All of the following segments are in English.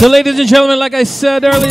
So, ladies and gentlemen, like I said earlier,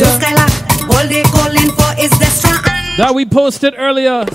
that we posted earlier,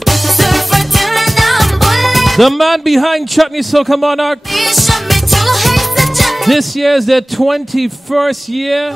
the man behind Chutney Soca Monarch, this year is their 21st year.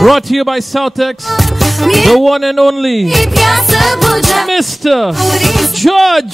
Brought to you by Southex, the one and only Mr. George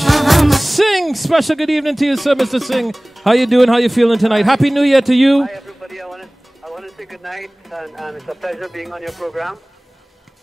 Singh. Special good evening to you, sir, Mr. Singh. How you doing? How you feeling tonight? Happy New Year to you. Hi, everybody. I want to, I want to say good night, and, and it's a pleasure being on your program.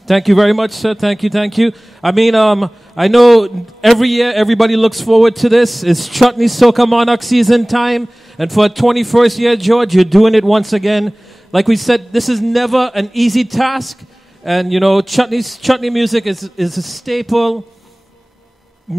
Thank you very much, sir. Thank you, thank you. I mean, um, I know every year everybody looks forward to this. It's Chutney Soca Monarch season time, and for 21st year, George, you're doing it once again. Like we said, this is never an easy task, and you know, chutney chutney music is is a staple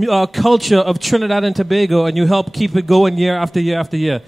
uh, culture of Trinidad and Tobago, and you help keep it going year after year after year.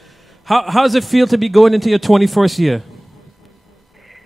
How, how does it feel to be going into your 21st year?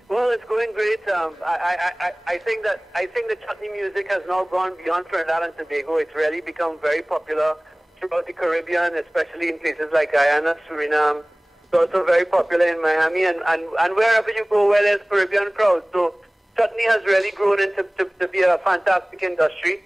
Well, it's going great. Um, I, I, I, think that I think the chutney music has now gone beyond Trinidad and Tobago. It's really become very popular throughout the Caribbean, especially in places like Guyana, Suriname. It's also very popular in Miami and, and, and wherever you go where there's Caribbean crowds. So chutney has really grown into to, to be a fantastic industry.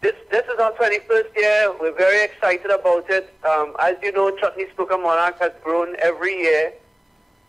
This this is our 21st year. We're very excited about it. Um, as you know, Chutney Soca Monarch has grown every year,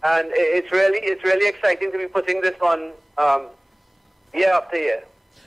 and it's really it's really exciting to be putting this on um, year after year.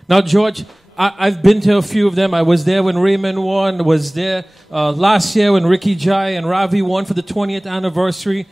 Now, George, I, have been to a few of them. I was there when Raymond won. Was there uh, last year when Ricky Jai and Ravi won for the 20th anniversary.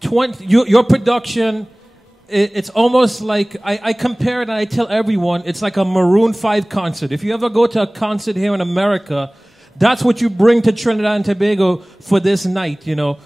20, your, your production it's almost like I, I, compare it and I tell everyone it's like a Maroon 5 concert. If you ever go to a concert here in America, that's what you bring to Trinidad and Tobago for this night, you know.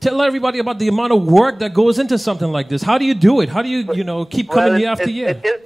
Tell everybody about the amount of work that goes into something like this. How do you do it? How do you, you know, keep coming well, year after it, year? It is,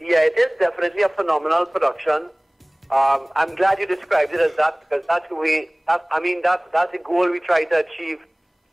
yeah, it is definitely a phenomenal production. Um, I'm glad you described it as that because that's the way, that, I mean, that's, that's the goal we try to achieve.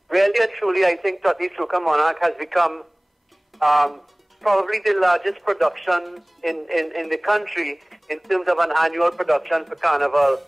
Really and truly, I think Chutney Soca Monarch has become um, probably the largest production in, in, in the country in terms of an annual production for Carnival.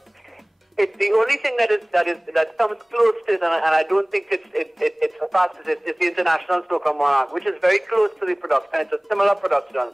It's the only thing that is that is that comes close to it, and I, and I don't think it's it, it, it surpasses it. It's the International Soca Monarch, which is very close to the production. It's a similar production.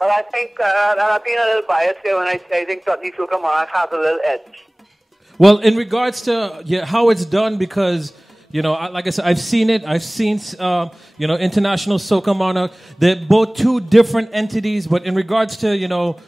But I think, uh, and I've been a little biased here when I say I think Chutney Soca Monarch has a little edge. Well, in regards to yeah, how it's done, because you know, like I said, I've seen it. I've seen, uh, you know, International Soca Monarch. They're both two different entities, but in regards to, you know,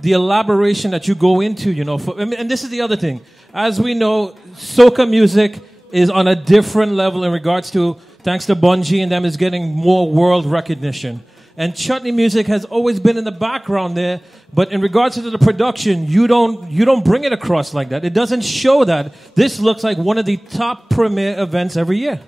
the elaboration that you go into, you know, for, and this is the other thing. As we know, soca music is on a different level in regards to, thanks to Bunji and them, is getting more world recognition. And chutney music has always been in the background there, but in regards to the production, you don't you don't bring it across like that. It doesn't show that. This looks like one of the top premier events every year.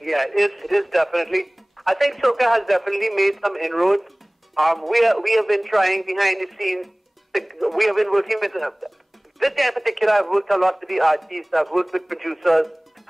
Yeah, it is, it is definitely. I think Soca has definitely made some inroads. Um, we are, we have been trying behind the scenes. We have been working with uh, this year in particular. I've worked a lot with the artists. I've worked with producers.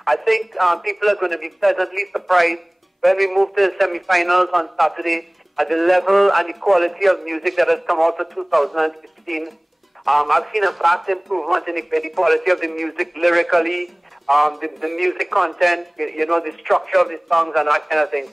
I think um, people are going to be pleasantly surprised when we move to the semi-finals on Saturday, at the level and the quality of music that has come out for 2016, um, I've seen a vast improvement in the, quality of the music lyrically, um, the, the, music content, you, know, the structure of the songs and that kind of thing.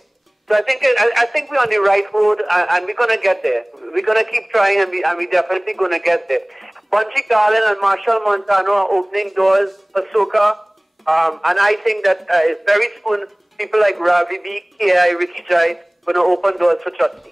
So I think I, think we're on the right road and, and we're going to get there. We're going to keep trying and, we, and we're definitely going to get there. Bunji Garlin and Machel Montano are opening doors for soca. Um, and I think that uh, very soon people like Ravi B, KI, Ricky Jai going to open doors for Chutney.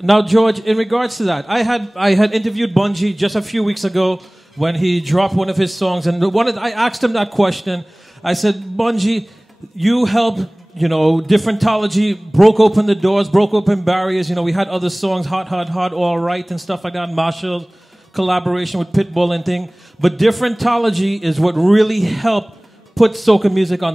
Now, George, in regards to that, I had I had interviewed Bunji just a few weeks ago when he dropped one of his songs, and one of, I asked him that question. I said, Bunji, you helped, you know, Differentology broke open the doors, broke open barriers. You know, we had other songs, Hot, Hot, Hot, All Right, and stuff like that. Machel collaboration with Pitbull and thing. But Differentology is what really helped put soca music on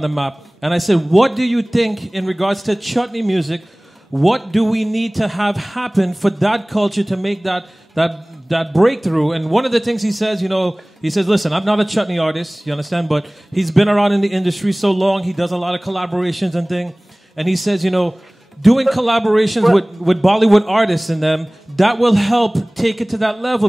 the map. And I said, What do you think in regards to chutney music? What do we need to have happen for that culture to make that, that, that breakthrough? And one of the things he says, you know, he says, Listen, I'm not a chutney artist, you understand? But he's been around in the industry so long, he does a lot of collaborations and things. And he says, you know, doing collaborations with, with Bollywood artists and them, that will help take it to that level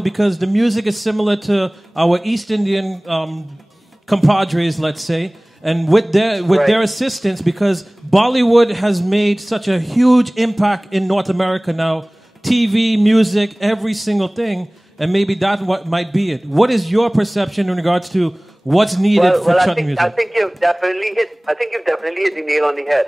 because the music is similar to our East Indian um, compadres, let's say. And with their with Right. their assistance, because Bollywood has made such a huge impact in North America now, TV, music, every single thing, and maybe that what might be it. What is your perception in regards to what's needed Well, for well I think I think you've definitely hit. I think you've definitely hit the nail on the head.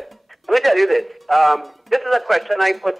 Let me tell you this. Um, this is a question I put.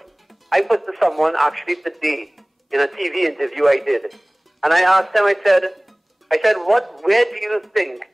I put to someone actually today in a TV interview I did, and I asked them. I said, I said, what? Where do you think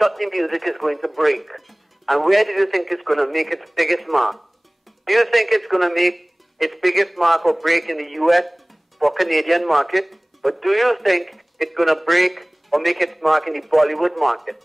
chutney music is going to break, and where do you think it's going to make its biggest mark? Do you think it's going to make its biggest mark or break in the U.S. or Canadian market, But do you think it's going to break or make its mark in the Bollywood market?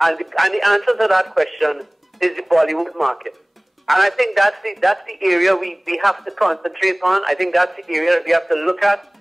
And the, and the answer to that question is the Bollywood market. And I think that's the that's the area we, we have to concentrate on. I think that's the area that we have to look at.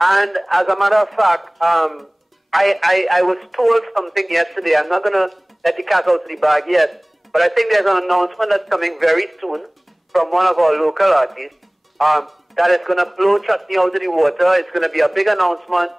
And as a matter of fact, um, I, I I was told something yesterday. I'm not gonna let the cat out of the bag yet, but I think there's an announcement that's coming very soon from one of our local artists um, that is gonna blow chutney out of the water. It's gonna be a big announcement,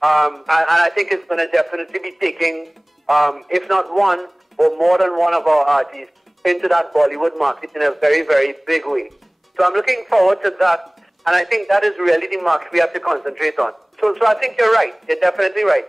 um, and, and I think it's gonna definitely be taking, um, if not one or more than one of our artists into that Bollywood market in a very very big way. So I'm looking forward to that, and I think that is really the market we have to concentrate on. So, so I think you're right. You're definitely right.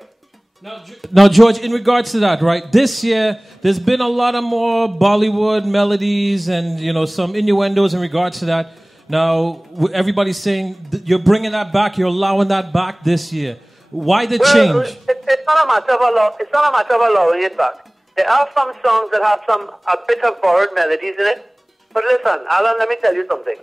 Now, George, in regards to that, right? This year, there's been a lot of more Bollywood melodies and you know some innuendos in regards to that. Now, everybody's saying you're bringing that back. You're allowing that back this year. Why the Well, change? It, it's not a matter of allow, It's not a matter of allowing it back. There are some songs that have some a bit of borrowed melodies in it. But listen, Alan, let me tell you something.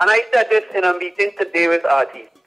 And I said this in a meeting today with artists.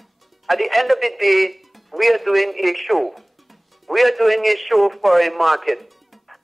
At the end of the day, we are doing a show. We are doing a show for a market.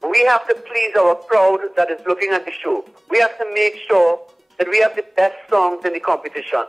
We have to please our crowd that is looking at the show. We have to make sure that we have the best songs in the competition.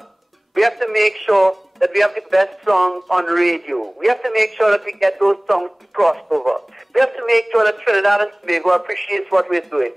We have to make sure that we have the best songs on radio. We have to make sure that we get those songs crossed over. We have to make sure that Trinidad and Tobago appreciates what we're doing.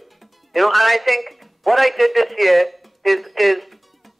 You know, and I think what I did this year is is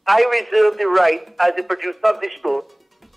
I reserve the right as the producer of the show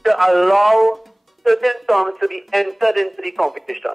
to allow certain songs to be entered into the competition.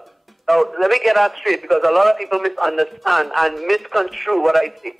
Now, let me get that straight because a lot of people misunderstand and misconstrue what I say.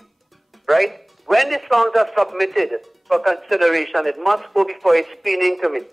Right? When the songs are submitted for consideration, it must go before a screening committee.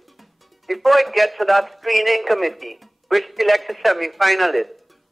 Before it gets to that screening committee, which selects a semi-finalist,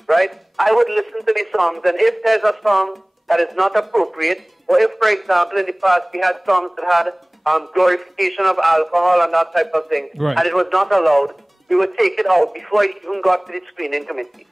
right? I would listen to the songs, and if there's a song that is not appropriate, or if, for example, in the past we had songs that had um, glorification of alcohol and that type of thing, Right. and it was not allowed, we would take it out before it even got to the screening committee.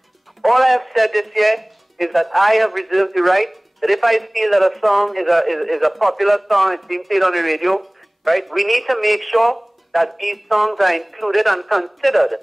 All I have said this year is that I have reserved the right that if I feel that a song is a is, is a popular song, it's being played on the radio, right? We need to make sure that these songs are included and considered,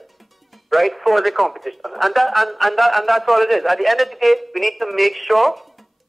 right, for the competition. And that and, and that and that's all it is. At the end of the day, we need to make sure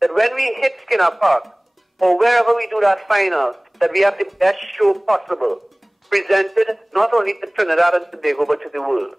that when we hit Skinner Park or wherever we do that final, that we have the best show possible presented not only to Trinidad and Tobago but to the world.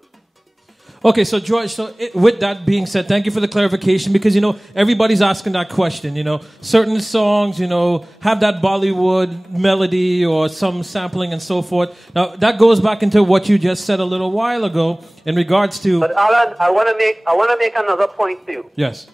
Okay, so George, so it, with that being said, thank you for the clarification because you know everybody's asking that question. You know, certain songs, you know, have that Bollywood melody or some sampling and so forth. Now that goes back into what you just said a little while ago in regards to But Alan, I want to make I want to make another point to you. yes,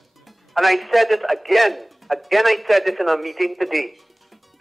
And I said this again. Again, I said this in a meeting today.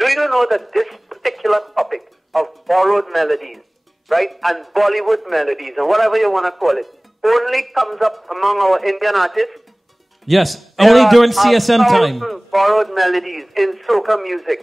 Do you know that this particular topic of borrowed melodies, right, and Bollywood melodies, and whatever you want to call it, only comes up among our Indian artists? yes, There only during CSM time. borrowed melodies in soca music,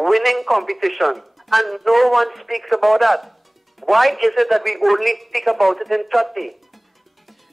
winning competition, and no one speaks about that. Why is it that we only speak about it in Chutney?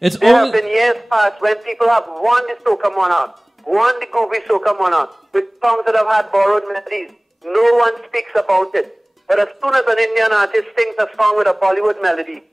It's There have only been years past when people have won the Soca Monarch, won the Groovy Soca Monarch, with songs that have had borrowed melodies. No one speaks about it. But as soon as an Indian artist sings a song with a Bollywood melody,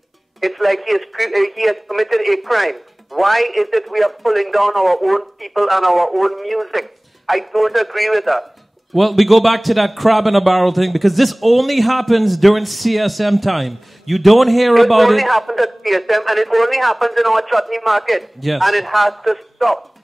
it's like he has, uh, he has committed a crime. Why is it we are pulling down our own people and our own music? I don't agree with that. well, we go back to that crab in a barrel thing because this only happens during CSM time. You don't hear It about only it. Only happens at CSM and it only happens in our chutney market. Yes. And it has to stop.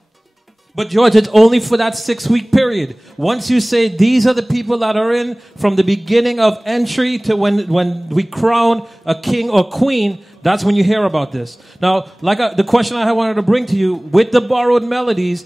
But George, it's only for that six week period. Once you say these are the people that are in from the beginning of entry to when, when we crown a king or queen, that's when you hear about this. Now, like I, the question I wanted to bring to you with the borrowed melodies,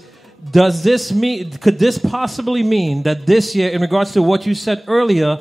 does this mean, could this possibly mean that this year, in regards to what you said earlier,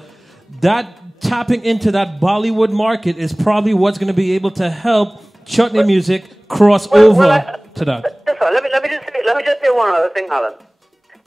that tapping into that Bollywood market is probably what's going to be able to help chutney music cross Well, over well, I- to that? Uh, uh, that's all. Let me let me just say, let me just say one other thing, Alan.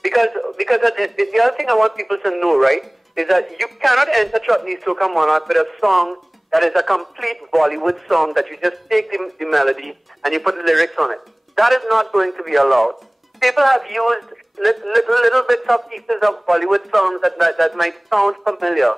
Because because the, the, the other thing I want people to know, right, is that you cannot enter Chutney Soca Monarch with a song that is a complete Bollywood song that you just take the, the melody and you put the lyrics on it. That is not going to be allowed. People have used little, little, little bits of pieces of Bollywood songs that, that, that might sound familiar,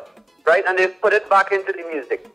right, and they've put it back into the music.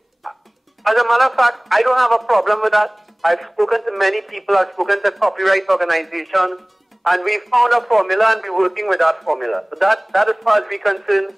As a matter of fact, I don't have a problem with that. I've spoken to many people, I've spoken to copyright organizations, and we found a formula and we're working with that formula. So that, that as far as we're concerned,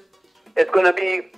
it's going to be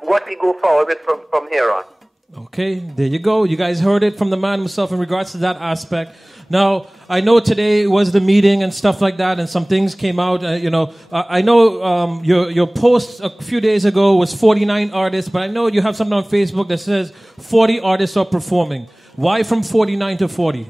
what we go forward with from, from here on. Okay, there you go. You guys heard it from the man himself in regards to that aspect. Now, I know today was the meeting and stuff like that, and some things came out. Uh, you know, uh, I know um, your your post a few days ago was 49 artists, but I know you have something on Facebook that says 40 artists are performing. Why from 49 to 40?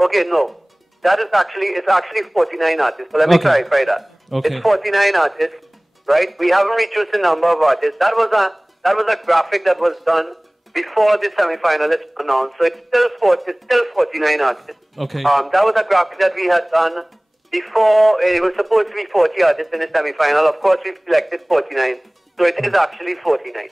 Okay, no. That is actually, it's actually 49 artists. So let me Okay. clarify that. Okay. It's 49 artists, right? We haven't reduced the number of artists. That was a, that was a graphic that was done before the semi-finalists announced. So it's still 40, it's still 49 artists. Okay. Um, that was a graphic that we had done before. It was supposed to be 40 artists in the semi-final. Of course, we've selected 49. So it is actually 49.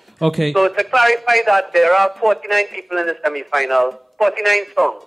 Okay. So to clarify that, there are 49 people in the semi-final, 49 songs.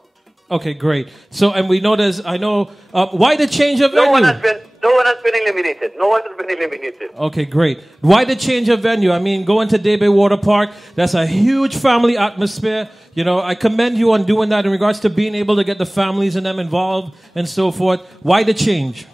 Okay, great. So, and we know there's, I know, uh, why the change of No one has been no one has been eliminated. No one has been eliminated. Okay, great. Why the change of venue? I mean, going to Debe Water Park, that's a huge family atmosphere. You know, I commend you on doing that in regards to being able to get the families and them involved and so forth. Why the change?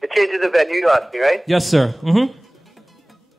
The change of the venue you asked me, right? Yes, sir. hmm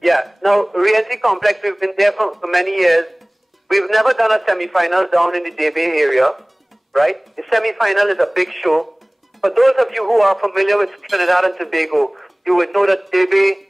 Yeah. Now Rienzi Complex, we've been there for, for many years. We've never done a semi-final down in the Bay area, right? The semi-final is a big show. For those of you who are familiar with Trinidad and Tobago, you would know that Debe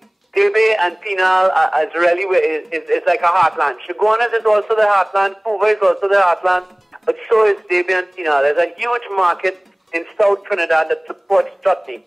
and Penal are, is really is, is, like a heartland. Chaguanas is also the heartland. Couva is also the heartland. But so is Bay and Penal. There's a huge market in South Trinidad that supports Chutney.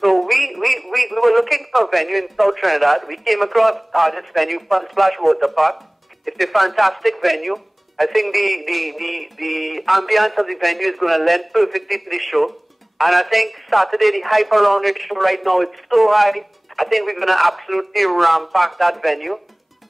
So we, we, we, we were looking for a venue in South Trinidad. We came across uh, this venue, Splash Water Park. It's a fantastic venue. I think the, the, the, the ambience of the venue is going to lend perfectly to the show. And I think Saturday, the hype around it show right now, it's so high. I think we're going to absolutely ramp back that venue.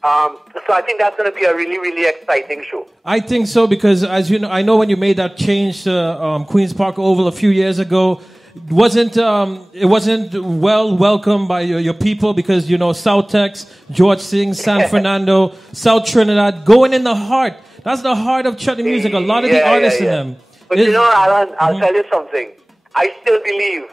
Um, so I think that's going to be a really, really exciting show. I think so because, as you know, I know when you made that change to um, Queens Park Oval a few years ago, wasn't um, it wasn't well welcomed by your, your people because you know Southex, George Singh, San Fernando, South Trinidad, going in the heart. That's the heart of chutney music. A lot of the Yeah, yeah, artists yeah. in them. But It- you know, Alan, I'll tell you something. I still believe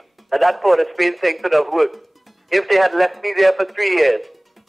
that that Port of Spain thing could have worked if they had left me there for three years.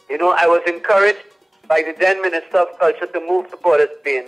You know, I was encouraged by the then Minister of Culture to move to Port of Spain.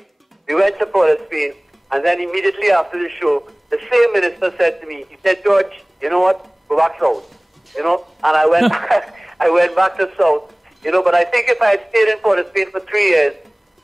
We went to Port of Spain, and then immediately after the show, the same minister said to me, he said, George, you know what? Go back south. You know, and I went I went back to south. You know, but I think if I had stayed in Port of Spain for three years,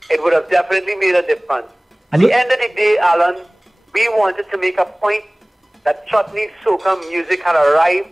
it would have definitely made a difference. At the end of the day, Alan, we wanted to make a point that chutney soca music had arrived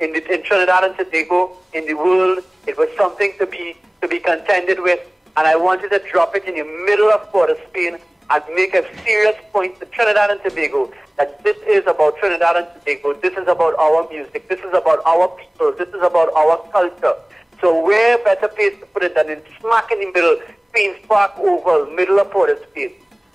in, the, in Trinidad and Tobago, in the world. It was something to be to be contended with, and I wanted to drop it in the middle of Port of Spain and make a serious point to Trinidad and Tobago that this is about Trinidad and Tobago. This is about our music. This is about our people. This is about our culture. So where better place to put it than in smack in the middle, Queens Park Oval, middle of Port of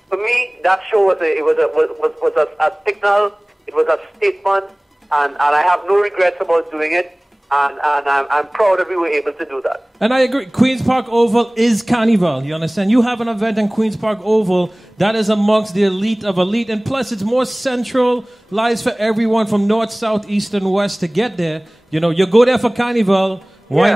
For me, that show was a, it was a, was, was, was a, a signal, it was a statement, and, and I have no regrets about doing it, and, and I'm, I'm proud that we were able to do that. And I agree. Queens Park Oval is carnival. You understand? You have an event in Queens Park Oval that is amongst the elite of elite, and plus it's more central, lies for everyone from north, south, east, and west to get there. You know, you go there for carnival. Why Yeah,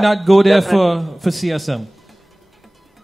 not go there definitely. for for CSM?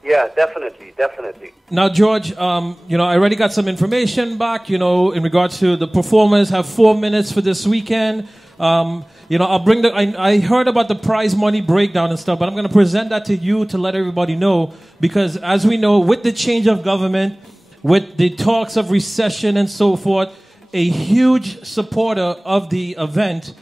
Yeah, definitely, definitely. Now, George, um, you know, I already got some information back, you know, in regards to the performers have four minutes for this weekend. Um, you know, I'll bring the, I, I heard about the prize money breakdown and stuff, but I'm going to present that to you to let everybody know because as we know, with the change of government, with the talks of recession and so forth, a huge supporter of the event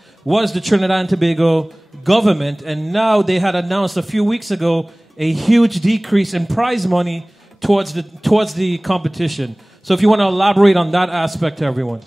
was the Trinidad and Tobago government, and now they had announced a few weeks ago a huge decrease in prize money towards the towards the competition. So, if you want to elaborate on that aspect to everyone.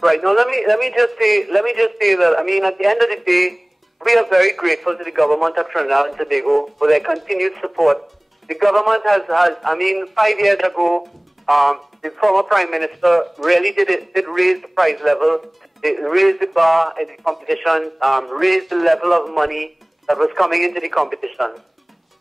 Right. Now, let me let me just say let me just say that I mean, at the end of the day, we are very grateful to the government of Trinidad and Tobago for their continued support. The government has, has I mean, five years ago, um, the former prime minister really did it, did raise the prize level, it raised the bar in the competition, um, raised the level of money that was coming into the competition.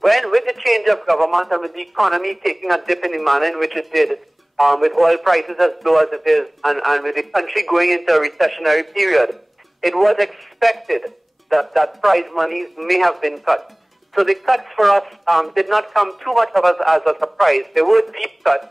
When with the change of government and with the economy taking a dip in the manner in which it did, um, with oil prices as low as it is, and, and with the country going into a recessionary period, it was expected that, that prize monies may have been cut. So the cuts for us um, did not come too much of us as a surprise. They were deep cuts.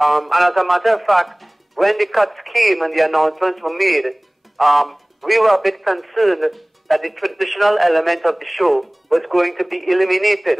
Um, and as a matter of fact, when the cuts came and the announcements were made, um, we were a bit concerned that the traditional element of the show was going to be eliminated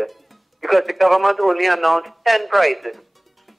because the government only announced 10 prizes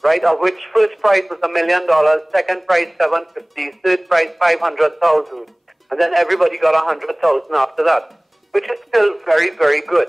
right? Of which first prize was a million dollars, second prize seven fifty, third prize five hundred thousand, and then everybody got a hundred thousand after that, which is still very very good.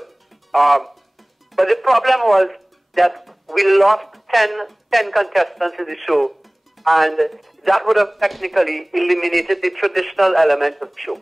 Um, but the problem was that we lost 10, 10 contestants in the show, and that would have technically eliminated the traditional element of show.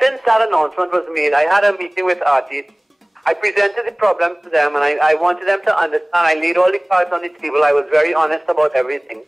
Since that announcement was made, I had a meeting with artists I presented the problem to them and I, I wanted them to understand. I laid all the cards on the table. I was very honest about everything.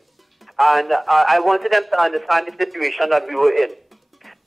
And uh, I wanted them to understand the situation that we were in.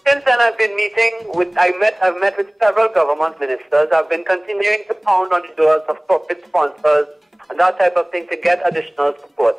Since then, I've been meeting with, I met, I've met with several government ministers. I've been continuing to pound on the doors of corporate sponsors and that type of thing to get additional support.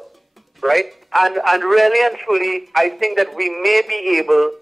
Right? And, and really and truly, I think that we may be able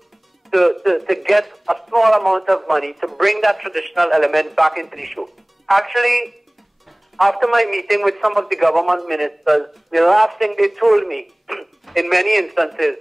to, to, to get a small amount of money to bring that traditional element back into the show. Actually, after my meeting with some of the government ministers, the last thing they told me, in many instances,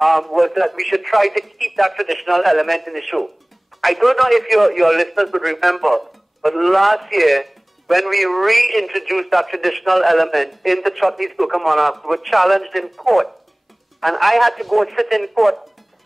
um, was that we should try to keep that traditional element in the show. I don't know if your, your listeners would remember, but last year, when we reintroduced that traditional element into Chutney's Monarch, we were challenged in court. And I had to go sit in court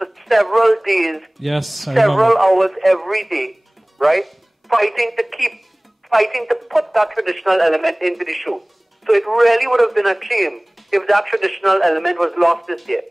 for several days, yes, several hours every day, right? Fighting to keep, fighting to put that traditional element into the show. So it really would have been a shame if that traditional element was lost this year.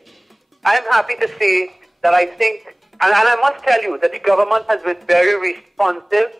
I'm happy to say that I think, and, and I must tell you that the government has been very responsive.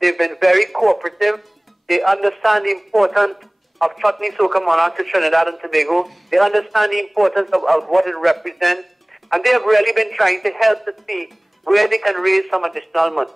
They've been very cooperative. They understand the importance of Chutney Soca Monarch to Trinidad and Tobago. They understand the importance of, of what it represents and they have really been trying to help to see where they can raise some additional money.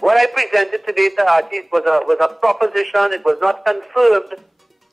What I presented today to artists was a, was a proposition. It was not confirmed.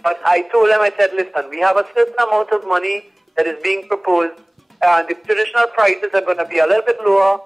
But I told them, I said, listen, we have a certain amount of money that is being proposed. And the traditional prices are going to be a little bit lower,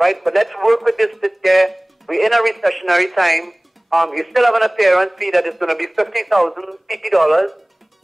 right? But let's work with this this year. We're in a recessionary time. Um, you still have an appearance fee that is going to be $50,000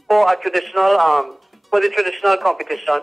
for a traditional, um, for the traditional competition.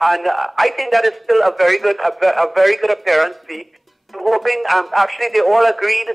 And uh, I think that is still a very good, a, a very good appearance fee. I'm hoping, um, actually, they all agreed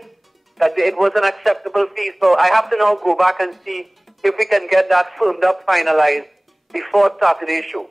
that it was an acceptable fee. So I have to now go back and see if we can get that firmed up, finalized before Saturday's show.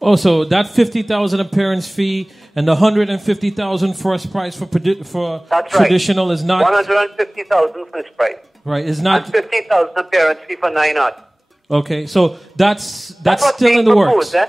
Oh, so that fifty thousand appearance fee and the hundred and fifty thousand first prize for for That's traditional right. is not one hundred and fifty thousand first prize. Right, is not and fifty thousand appearance fee for nine art. Okay, so that's that's, that's still in the proposed, works. Eh?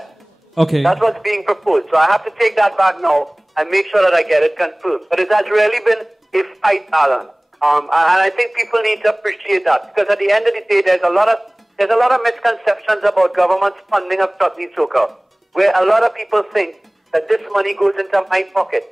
Okay. That's what's being proposed. So I have to take that back now and make sure that I get it confirmed. But it has really been a fight, Alan. Um, and I think people need to appreciate that because at the end of the day, there's a lot of there's a lot of misconceptions about government's funding of Chutney Soca, where a lot of people think that this money goes into my pocket.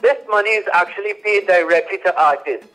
This money is actually paid directly to artists,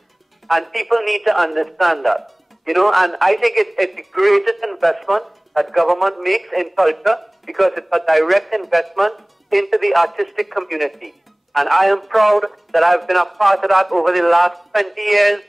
and people need to understand that. You know, and I think it's, it's the greatest investment that government makes in culture because it's a direct investment into the artistic community. And I am proud that I've been a part of that over the last 20 years.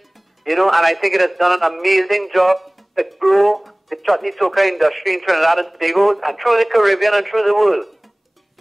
you know, and I think it has done an amazing job to grow the chutney soca industry in Trinidad and Tobago and through the Caribbean and through the world.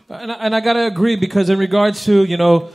And, I- and I gotta agree because in regards to you know,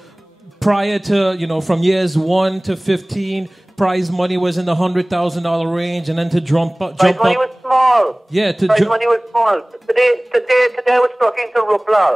prior to you know from years one to fifteen, prize money was in the hundred thousand dollar range, and then to jump up, Prize jump money up, was small. yeah, to Prize ju- money was small. Today, today, today I was talking to Rooplal.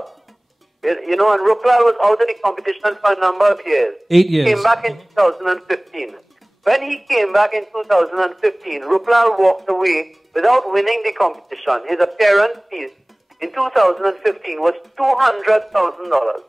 You you know, and Rooplal was out of the competition for a number of years. Eight years. Came back in 2015. When he came back in 2015, Rooplal walked away without winning the competition. His appearance fees in 2015 was $200,000,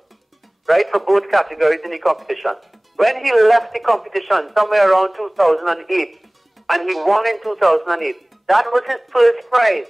right, for both categories in the competition. When he left the competition somewhere around 2008, and he won in 2008, that was his first prize.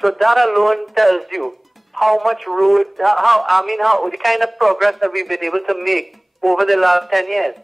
So that alone tells you how much road, how I mean, how the kind of progress that we've been able to make over the last 10 years.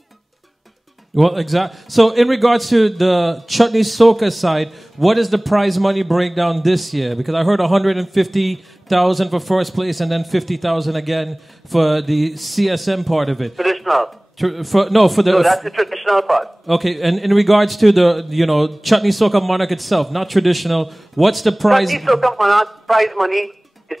Well, exactly. So, in regards to the chutney soca side, what is the prize money breakdown this year? Because I heard one hundred and fifty thousand for first place, and then fifty thousand again for the CSM part of it. Traditional. Tr- For, no, for the So that's the traditional part. okay. And in regards to the you know chutney soca monarch itself, not traditional. What's the prize? Chutney Soca Monarch prize money is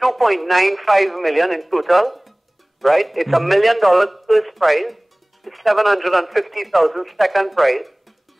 2.95 million in total, right? It's a mm-hmm. million dollars first prize, it's 750,000 second prize,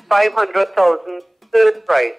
500,000 third prize,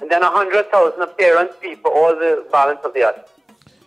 and then a 100,000 appearance fee for all the balance of the artists.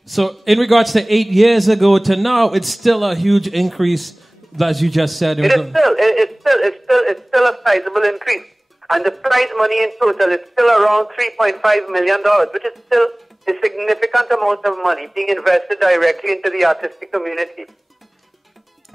So, in regards to eight years ago to now, it's still a huge increase, as you just said. It is still, it- it's still, it's still, it's still a sizable increase. And the prize money in total is still around $3.5 million, which is still a significant amount of money being invested directly into the artistic community.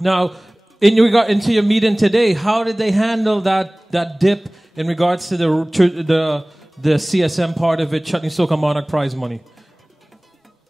Now, in regard into your meeting today, how did they handle that that dip in regards to the to the the CSM part of it, Chutney Soca Monarch Prize money?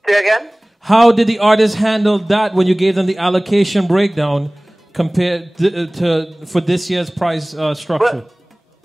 Say again? How did the artists handle that when you gave them the allocation breakdown compared to, to for this year's prize uh, structure? Well,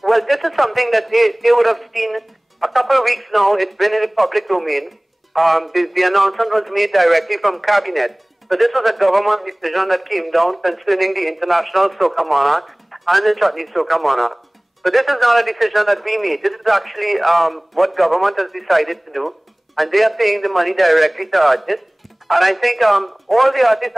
well, this is something that they, they would have seen a couple of weeks now. It's been in the public domain. Um, the, the announcement was made directly from cabinet. So this was a government decision that came down concerning the international soca monarch and the Chutney soca monarch. So this is not a decision that we made. This is actually um, what government has decided to do, and they are paying the money directly to artists. And I think um, all the artists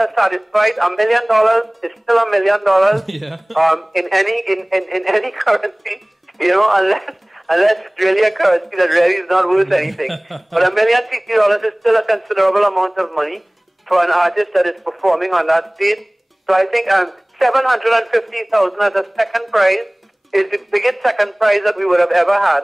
are satisfied. A million dollars is still a million dollars Yeah. um, in any in, in, in any currency, you know, unless unless it's really a currency that really is not worth anything. but a million TT dollars is still a considerable amount of money for an artist that is performing on that stage. So I think um, seven hundred and fifty thousand as a second prize is the biggest second prize that we would have ever had,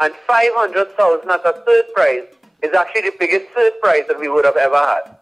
and five hundred thousand as a third prize is actually the biggest third prize that we would have ever had.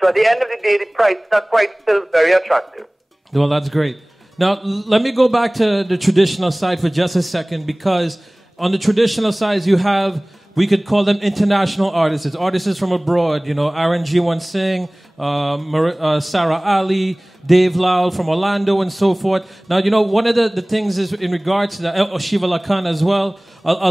So at the end of the day, the price is not quite still very attractive. Well, that's great. Now, let me go back to the traditional side for just a second because on the traditional side, you have, we could call them international artists, artists from abroad, you know, Aaron G1 Singh, uh, Mar- uh, Sarah Ali, Dave Lyle from Orlando, and so forth. Now, you know, one of the, the things is in regards to oh, Shiva Lakan as well, a, a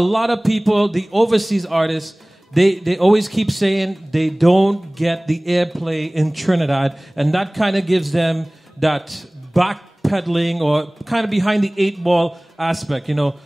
lot of people, the overseas artists, they, they always keep saying they don't get the airplay in Trinidad, and that kind of gives them that backpedaling or kind of behind the eight ball aspect. You know,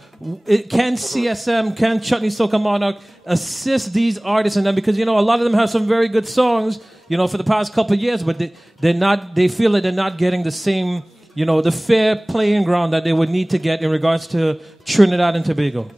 it, can CSM, can Chutney Soca Monarch assist these artists in them because you know a lot of them have some very good songs. You know, for the past couple years, but they they're not. They feel that they're not getting the same. You know, the fair playing ground that they would need to get in regards to Trinidad and Tobago.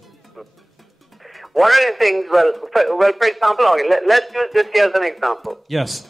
One are the things, well, for, well, for example, okay, let, let's use this year as an example. Yes.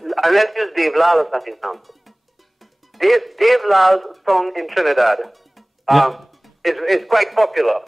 And let's use Dave Lal as an example. Dave, Dave Lal's song in Trinidad um, is, is quite popular.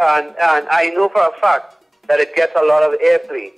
And, and I know for a fact that it gets a lot of airplay,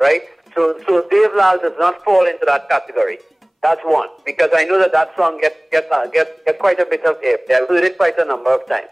right? So, so Dave Lal does not fall into that category. That's one, because I know that that song gets, gets, uh, gets, gets quite a bit of airplay. I've heard it quite a number of times.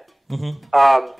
Um,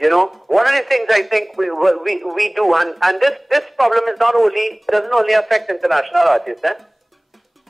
you know, one of the things I think we we, we do, and, and this, this problem is not only doesn't only affect international artists, eh?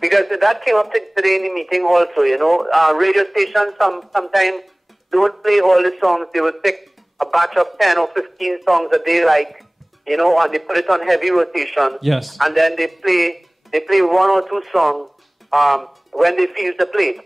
because that came up today in the meeting also. You know, uh, radio stations some sometimes don't play all the songs. They will pick a batch of ten or fifteen songs that they like, you know, and they put it on heavy rotation. Yes. and then they play they play one or two songs um, when they feel to play.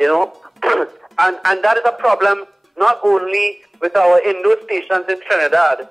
You know, And, and that is a problem not only with our Indo stations in Trinidad,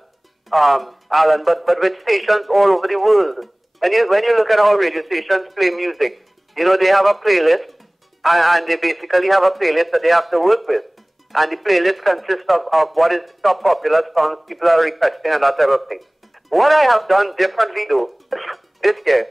um, Alan, but, but with stations all over the world. And you, when you look at our radio stations play music, you know, they have a playlist, and, and they basically have a playlist that they have to work with. And the playlist consists of, of what is top popular songs people are requesting and that type of thing. What I have done differently though, this year,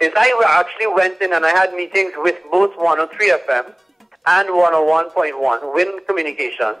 is I actually went in and I had meetings with both 103 FM and 101.1 Win Communication,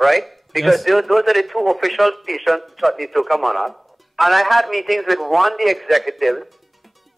right? Because Yes. those, those are the two official stations that need Chutney Soca Monarch. And I had meetings with one, of the executives,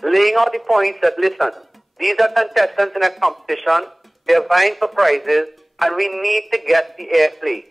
laying out the points that, listen, these are contestants in a competition, they're vying for prizes, and we need to get the airplay.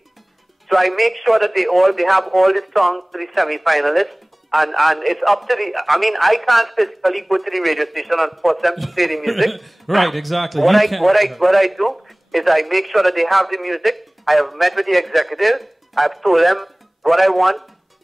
So I make sure that they all they have all the songs to the semi-finalists, and and it's up to the. I mean, I can't physically go to the radio station and force them to play the music. Right, exactly. What You I can't- what I what I do is I make sure that they have the music. I have met with the executives. I've told them what I want,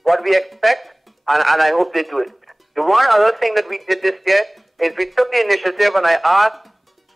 what we expect, and, and I hope they do it. The one other thing that we did this year is we took the initiative and I asked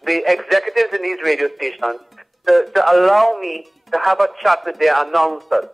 the executives in these radio stations to, to allow me to have a chat with their announcers.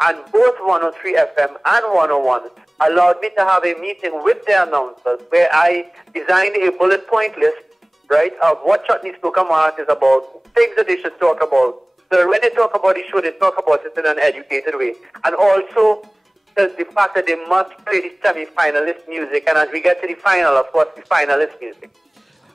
And both 103 FM and 101 allowed me to have a meeting with the announcers where I designed a bullet point list, right, of what Chutney Soca Mart is about, things that they should talk about. So when they talk about the show, they talk about it in an educated way. And also the, fact that they must play the semi-finalist music. And as we get to the final, of course, the finalist music.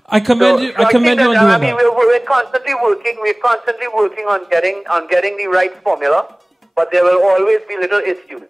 I commend you. I commend you on doing I mean, that. we're, we're constantly working. We're constantly working on getting on getting the right formula, but there will always be little issues.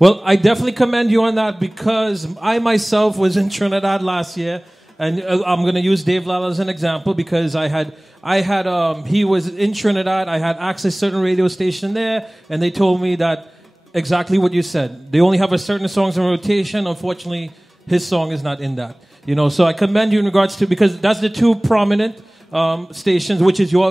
Well, I definitely commend you on that because I myself was in Trinidad last year, and uh, I'm going to use Dave Lala as an example because I had I had um, he was in Trinidad. I had access to certain radio station there, and they told me that exactly what you said. They only have a certain songs in rotation. Unfortunately, his song is not in that. You know, so I commend you in regards to because that's the two prominent um, stations, which is your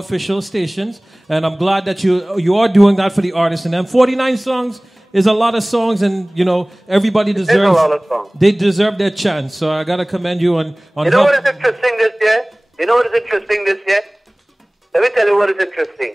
official stations, and I'm glad that you you are doing that for the artists. And then 49 songs is a lot of songs, and you know everybody deserves a lot of songs. they deserve their chance. So I gotta commend you on on You know what is interesting this year? You know what is interesting this year? Let me tell you what is interesting.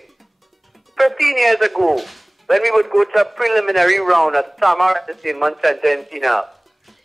15 years ago, when we would go to a preliminary round at Samar Entertainment Center in Tina,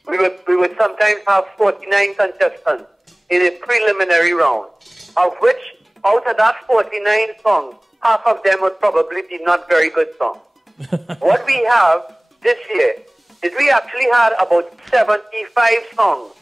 we would, we would sometimes have 49 contestants in a preliminary round, of which, out of that 49 songs, half of them would probably be not very good songs. what we have this year is we actually had about 75 songs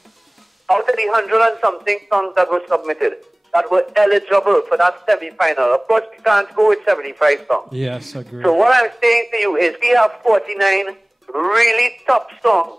out of the hundred and something songs that were submitted that were eligible for that semi-final. Of course, we can't go with 75 songs. Yes, I agree. So what I'm saying to you is we have 49 really top songs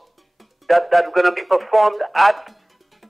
that, that are going to be performed at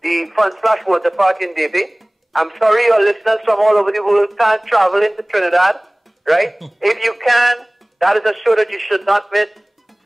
the Fun Splash Water Park in Debe. I'm sorry your listeners from all over the world can't travel into Trinidad, right? if you can, that is a show that you should not miss.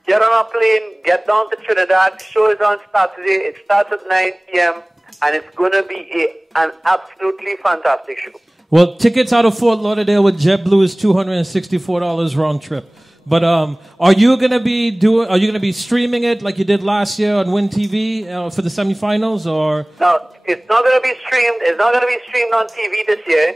Get on a plane, get down to Trinidad. Show is on Saturday. It starts at 9 p.m. and it's going to be a, an absolutely fantastic show. Well, tickets out of Fort Lauderdale with JetBlue is two hundred and sixty-four dollars round trip. But um, are you gonna be doing? Are you gonna be streaming it like you did last year on Win TV uh, for the semifinals, or No, it's not going to be streamed. It's not going to be streamed on TV this year,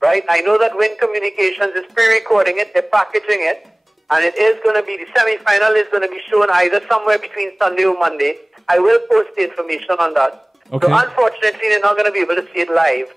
right? I know that Win Communications is pre-recording it. They're packaging it, and it is going to be the semi-final is going to be shown either somewhere between Sunday or Monday. I will post the information on that. Okay. So unfortunately, they're not going to be able to see it live.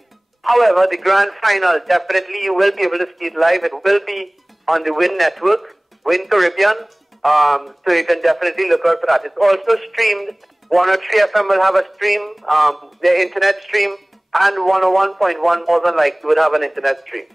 However, the grand final definitely you will be able to see it live. It will be on the Win Network, Win Caribbean. Um, so you can definitely look out for that. It's also streamed. 103 FM will have a stream, um, their internet stream, and 101.1 more than likely would have an internet stream.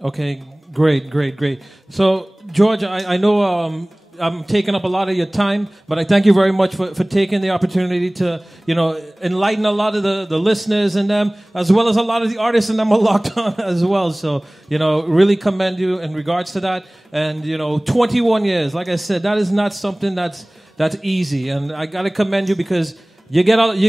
Okay, great, great, great. So, George, I, I know um, I'm taking up a lot of your time, but I thank you very much for, for taking the opportunity to, you know, enlighten a lot of the, the listeners and them, as well as a lot of the artists and them are locked on as well. So, you know, really commend you in regards to that. And, you know, 21 years, like I said, that is not something that's that's easy. And I got to commend you because you get a, you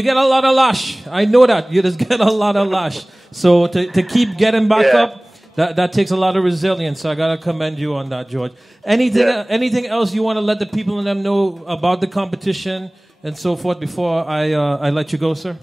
get a lot of lash. I know that. You just get a lot of lash. So to, to keep getting back Yeah. up, that that takes a lot of resilience. So I gotta commend you on that, George. Anything Yeah. anything else you want to let the people in them know about the competition and so forth before I uh, I let you go, sir?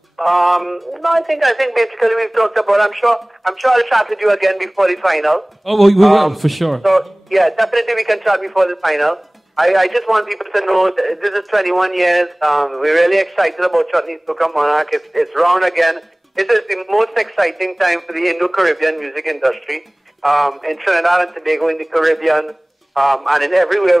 Um, no, I think I think basically we've talked about. I'm sure I'm sure I'll chat with you again before the final. Oh, well, we will Um, for sure. So yeah, definitely we can chat before the final. I, I just want people to know that this is 21 years. Um, we're really excited about Chutney Soca Monarch. It's, it's round again. This is the most exciting time for the Indo-Caribbean music industry. Um, in Trinidad and Tobago, in the Caribbean, um, and in everywhere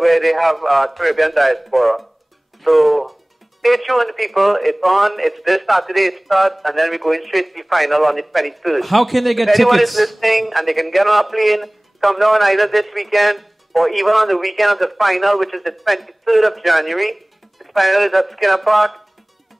where they have uh, Caribbean diaspora. So stay tuned, people. It's on. It's this Saturday it starts, and then we're going straight to the final on the 23rd. How can they get If anyone tickets? is listening and they can get on a plane, come down either this weekend or even on the weekend of the final, which is the 23rd of January. The final is at Skinner Park,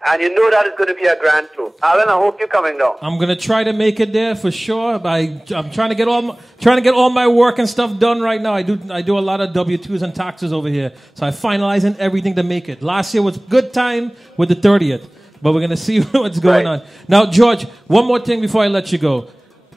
and you know that is going to be a grand tour. Alan, I hope you're coming down. I'm gonna try to make it there for sure. I, I'm trying to get all my, trying to get all my work and stuff done right now. I do I do a lot of W twos and taxes over here, so I'm finalizing everything to make it. Last year was good time with the 30th, but we're gonna see what's going Right. on. Now, George, one more thing before I let you go.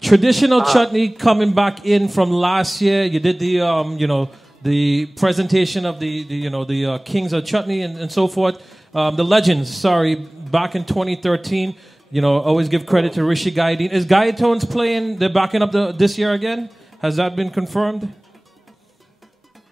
Traditional Uh-huh. chutney coming back in from last year. You did the um, you know the presentation of the, the you know the uh, kings of chutney and, and so forth. Um, the legends, sorry, back in 2013. You know, always give credit to Rishi Gaidin. Is Gaiatones playing? They're backing up the, this year again. Has that been confirmed?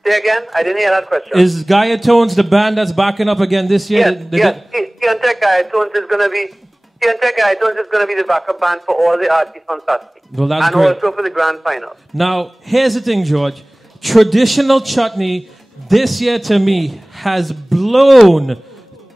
Say again? I didn't hear that question. Is Gaiatones the band that's backing up again this year? yes, They- they yes. Tiantec Guitones is going to be Tiantec Guitones is going to be the backup band for all the artists on Saturday. Well, that's and great. also for the grand final. Now, here's the thing, George. Traditional chutney this year to me has blown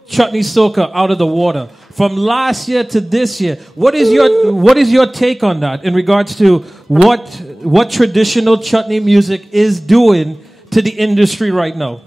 chutney soca out of the water. From last year to this year, what is your what is your take on that in regards to what what traditional chutney music is doing to the industry right now?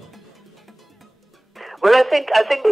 Well, I think I think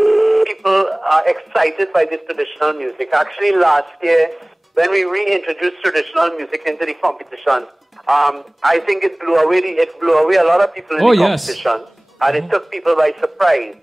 people are excited by this traditional music. Actually, last year when we reintroduced traditional music into the competition, um, I think it blew away the, it blew away a lot of people in Oh, the yes. competition, and it took people by surprise.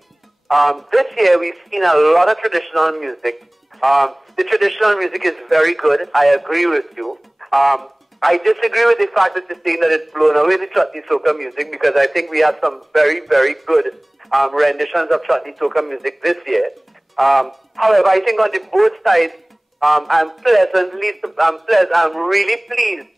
Um, this year we've seen a lot of traditional music. Um, the traditional music is very good. I agree with you. Um, I disagree with the fact that you're that it's blown away the chutney soca music because I think we have some very, very good um, renditions of chutney soca music this year. Um, however, I think on the both sides, um, I'm pleasantly, I'm, I'm really pleased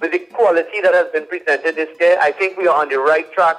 with the quality that has been presented this year. I think we are on the right track.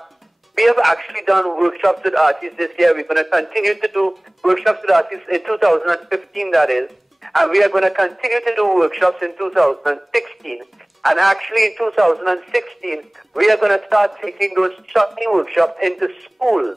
We have actually done workshops with artists this year. We're going to continue to do workshops with artists in 2015, that is. And we are going to continue to do workshops in 2016. And actually in 2016, we are going to start taking those chutney workshops into school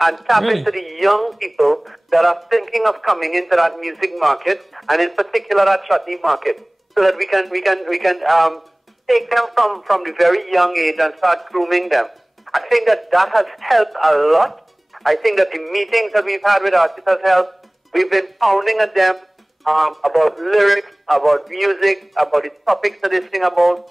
and tap Really? into the young people that are thinking of coming into that music market and in particular that chutney market so that we can we can we can um, take them from, from the very young age and start grooming them. I think that that has helped a lot. I think that the meetings that we've had with artists has helped. We've been pounding at them um, about lyrics, about music, about the topics that they sing about,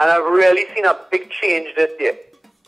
and I've really seen a big change this year.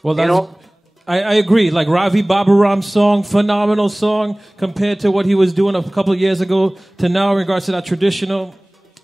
Well, You know? I, I agree. Like Ravi Baburam's song, phenomenal song compared to what he was doing a couple of years ago to now in regards to that traditional.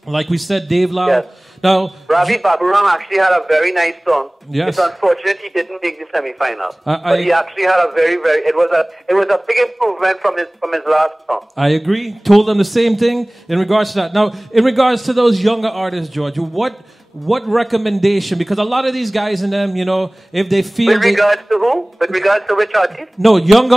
Like we said, Dave Lau. Yes. Now, Ravi Baburam actually had a very nice song. Yes. It's unfortunate he didn't make the semi-final. I- but he actually had a very, very. It was a. It was a big improvement from his from his last song. I agree. Told them the same thing in regards to that. Now, in regards to those younger artists, George, what what recommendation? Because a lot of these guys in them, you know, if they feel With they, regards to who? With regards to which artist? no younger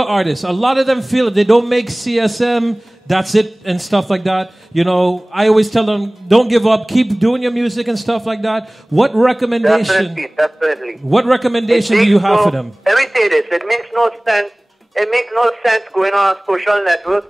artists, a lot of them feel if they don't make CSM, that's it and stuff like that. You know, I always tell them, don't give up, keep doing your music and stuff like that. What recommendation? Definitely, definitely. What recommendation do you have no- for them? Let me say this. It makes no sense. It makes no sense going on a social network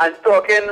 and talking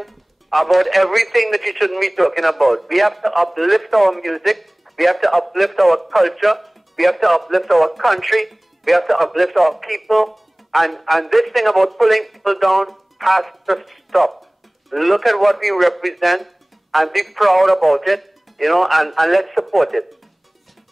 about everything that you shouldn't be talking about. We have to uplift our music. We have to uplift our culture. We have to uplift our country. We have to uplift our people. And, and this thing about pulling people down has to stop. Look at what we represent and be proud about it, you know, and, and let's support it.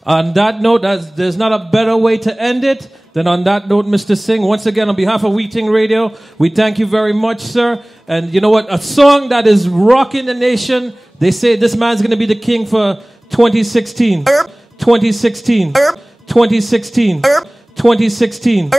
On that note, that's, there's not a better way to end it than on that note, Mr. Singh. Once again, on behalf of We Ting Radio, we thank you very much, sir. And you know what? A song that is rocking the nation. They say this man's going to be the king for 2016. 2016. 2016. 2016.